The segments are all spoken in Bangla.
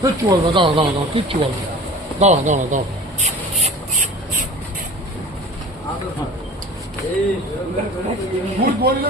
কিচ্ছু বলবে দাঁড়া দাঁড়া দাঁড়া কিচ্ছু বলবে না। দাঁড়া দাঁড়া দাঁড়া ভুল বললে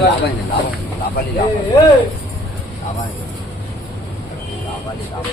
লাভাই না লাভা লাভালি লাভা লাভাই লাভালি লাভা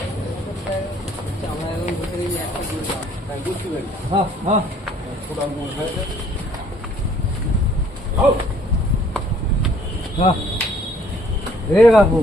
ए बाबू।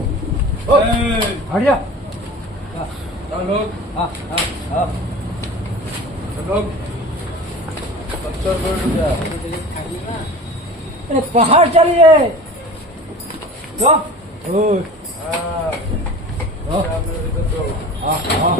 हट जा हाँ, हाँ, हाँ। अरे पहाड़ चलिए। तो। हाँ, हाँ,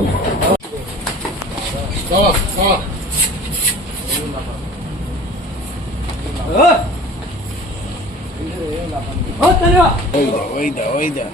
हाँ। ওইটা ওইটা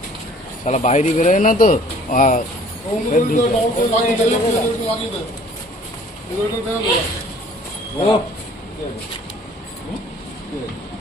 সালা বাইরে বেরোয় না তো?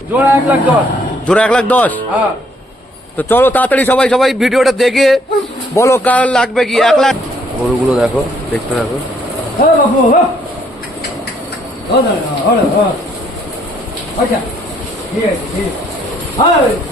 জোড়া এক লাখ দশ। জোড়া এক লাখ দশ? হ্যাঁ। তো চলো তাড়াতাড়ি সবাই সবাই ভিডিওটা দেখে বলো কার লাগবে কি। এক লাখ গরুগুলো দেখো দেখতে থাকো। আচ্ছা ঠিক আছে ঠিক আছে।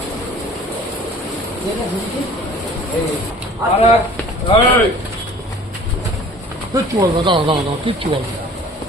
কিচ্ছু বলবে দাঁড়া দাঁড়া দাঁড়া কিচ্ছু বলবে।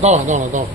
দাঁড়া দাঁড়া দাঁড়া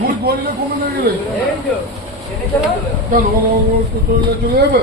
ভুল বললে কমে না গেলে কেন তো চলে চলে যাবে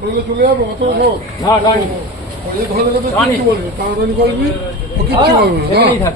চলে চলে অত সব না জানি এই ধরে গেলে জানি। কিচ্ছু বলবে না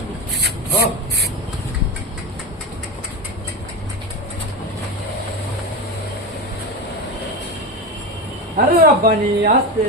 আরে আব্বানি আসতে।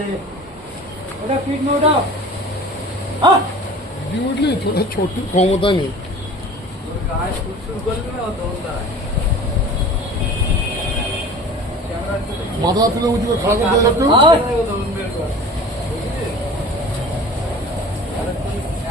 ওটা পিট না ওটা। হ্যাঁ বুঝলি তোর ছোট ক্ষমতা নেই। মাথা তুলে উঁচু করে খারাপ করতে একটু আর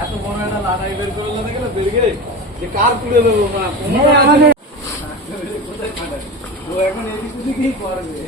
এত বড় একটা লাটাই বের করে লাগে না বেরিয়ে যে কার তুলে দেবো না কোথায় ফাটাবে ও এখন এদিক ওদিকেই করবে।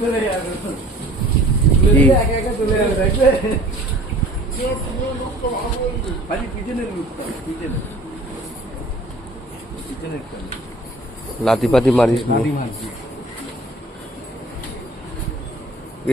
ভিতরে যাবে তুলে দিলে একা একা চলে যাবে দেখবে? খালি পিছনের লুকটা পিছনে পিছনের। লাতি পাতি মারিস নি।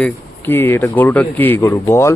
এ কি এটা গরুটা কি? গরু? বল?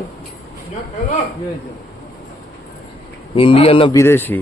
ইন্ডিয়ান না বিদেশি?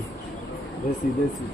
দেশি দেশি।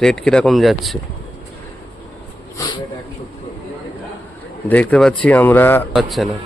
রেট কীরকম যাচ্ছে রেট একশো দেখতে পাচ্ছি আমরা পাচ্ছে না।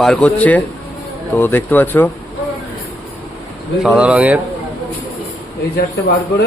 বার করছে, তো দেখতে পাচ্ছ? সাদা রঙের। এই চারটে বার করে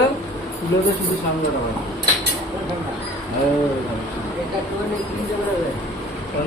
শুধু সামনে রাখা মশলাটা বের করতে হবে সাদা আছে দাও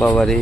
বাবারে।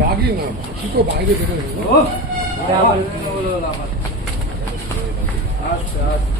রাগি না কি তো আস্তে আস্তে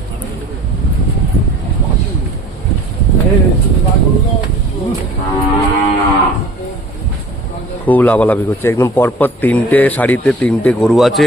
খুব লাভালাভি করছে। একদম পরপর তিনটে শাড়িতে তিনটে গরু আছে,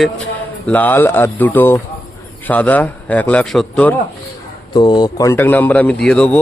লাল আর দুটো সাদা, এক লাখ সত্তর। তো কন্ট্যাক্ট নাম্বার আমি দিয়ে দেবো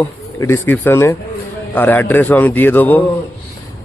ডিসক্রিপশানে আর অ্যাড্রেসও আমি দিয়ে দেবো।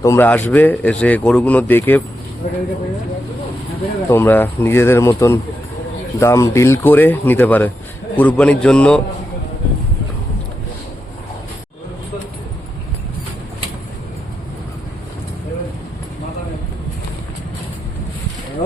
তোমরা আসবে, এসে গরুগুলো দেখে তোমরা নিজেদের মতন দাম ডিল করে নিতে পারে। কুরবানির জন্য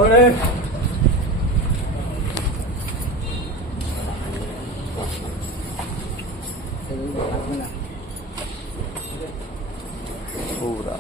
ওরে পুরা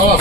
দাঁড়া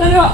দাঁড়া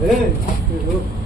ও ও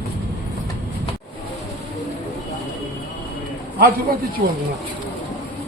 চলিয়ে দেখো একটা করে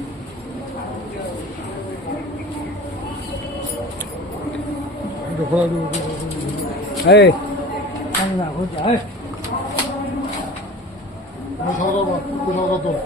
খোলা তুলে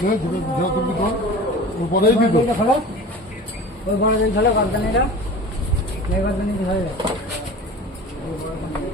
দে তুলে দাও ওই চারটে বাজি বের কর ওই ও লাভালাভি করছে হপ এই কি হয়েছে এর দাম কি রেখে এই আস্তে হোক। আর দোকান কিচ্ছু বলব না এই আমি না হচ্ছে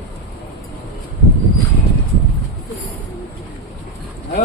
ừ.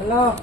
hello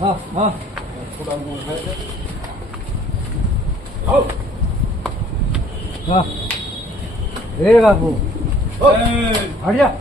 Ha ha. Buradan bu böyle. Al. 자, 내가고. 어, 아니야.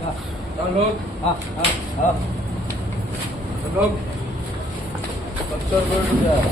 자, 달론. 아, 아, 아. 달론. 박자를 보자.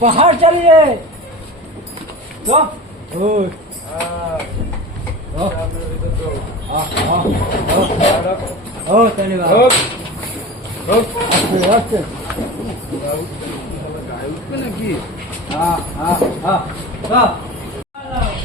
पहाड़ चल रहे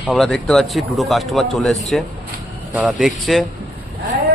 আমরা দেখতে পাচ্ছি দুটো কাস্টমার চলে এসছে তারা দেখছে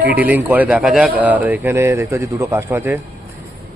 কি ডিলিং করে দেখা যাক আর এখানে দেখতে পাচ্ছি দুটো কাস্টমার আছে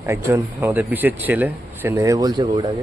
একজন আমাদের বিশেষ ছেলে সে নেবে বলছে গরুটাকে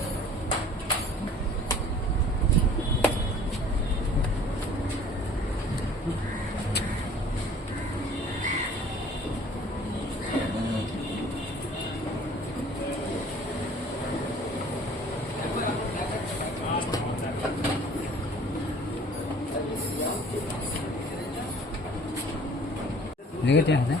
লেগেছে হ্যাঁ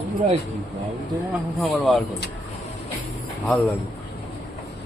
কি বাবু তোমার খাবার বার করে ভালো লাগবে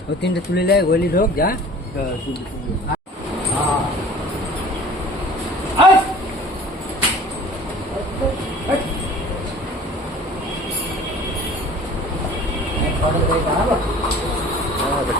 ও তিনটে তুলে লে গলি ঢোক যা। হ্যাঁ,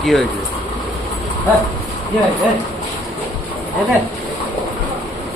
কি হয়েছে?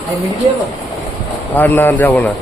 এই মিনিট দেবো আর না যাব না।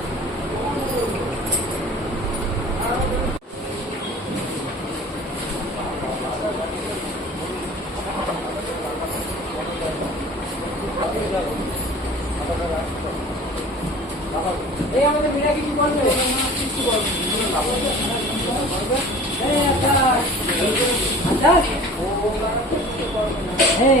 এই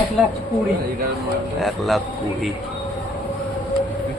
এক লাখ কুড়ি।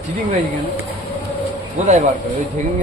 চিটিং গাইছি কেন কোথায় বার করে? ওই সেকেন্ড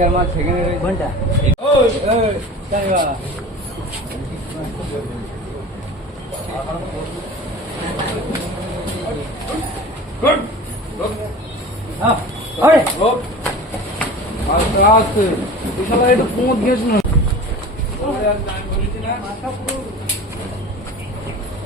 সেকেন্ড হ্যাঁ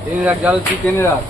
টেনে রাখ জাল তুই টেনে রাখ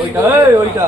ওইটা ওইটা।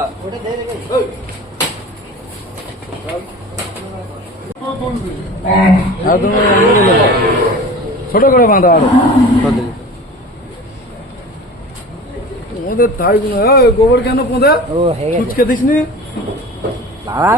ছোট করে বাঁধা আরও। ওদের থাই গোবর কেন পোঁদে? ফুচকে দিস নি বাবা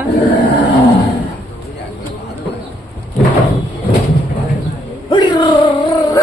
এ পরিষ্কার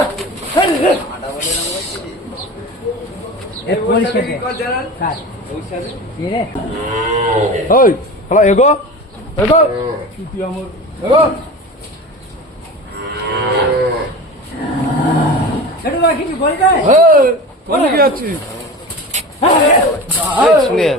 কর। কার? কে রে? ওই হ্যালো এগো এগো তুই আমার এগো ছোট বাবা কিছু বল দে। এই কোনে কি আছিস শুনে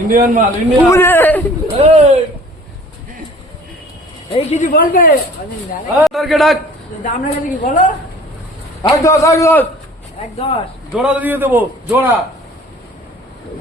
ইন্ডিয়ান মাল ইন্ডিয়ান এই কিছু বলবে ডাক দাম না গেলে কি বলো? এক দশ এক দশ। এক দশ। জোড়া দিয়ে দেবো জোড়া।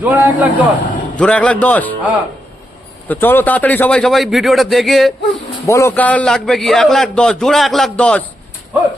জোড়া এক লাখ দশ। জোড়া এক লাখ দশ? হ্যাঁ। তো চলো তাড়াতাড়ি সবাই সবাই ভিডিওটা দেখে বলো কার লাগবে কি? এক লাখ দশ জোড়া এক লাখ দশ। ওই।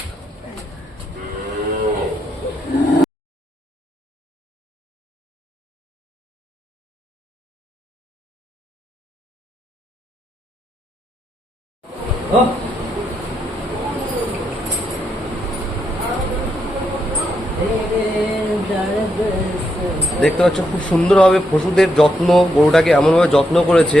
দেখতে পাচ্ছ, খুব সুন্দরভাবে পশুদের যত্ন, গরুটাকে এমনভাবে যত্ন করেছে।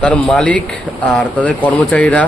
তার মালিক আর তাদের কর্মচারীরা।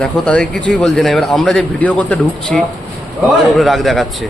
দেখো, তাদের কিছুই বলছে না। এবার আমরা যে ভিডিও করতে ঢুকছি রাগ দেখাচ্ছে।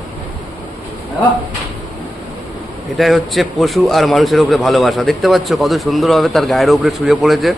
এটাই হচ্ছে পশু আর মানুষের উপরে ভালোবাসা। দেখতে পাচ্ছ কত সুন্দরভাবে তার গায়ের উপরে শুয়ে পড়েছে।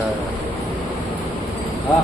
বাবা এই জোর গেছি আচ্ছা জোর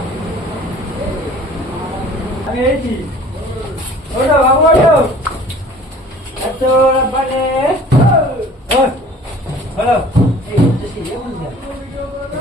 গেছি আমি এসেছি ওটা বাবু ওটো এত মানে হ্যালো এই তো সে এমন যা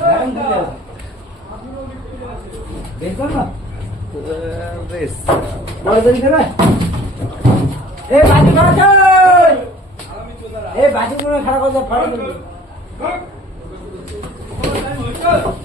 গান দিলে বেশ না বেশ বড় দেরি করে এ বাজি খাওয়া এ বাজি করে খারাপ কথা ফাড়ে দিবি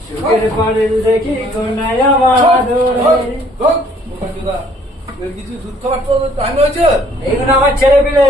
সুখের পাড়েল দেখি কোনায় আমার কিছু দুধ খাবার তো টাইম হয়েছে আমার ছেলে পিলে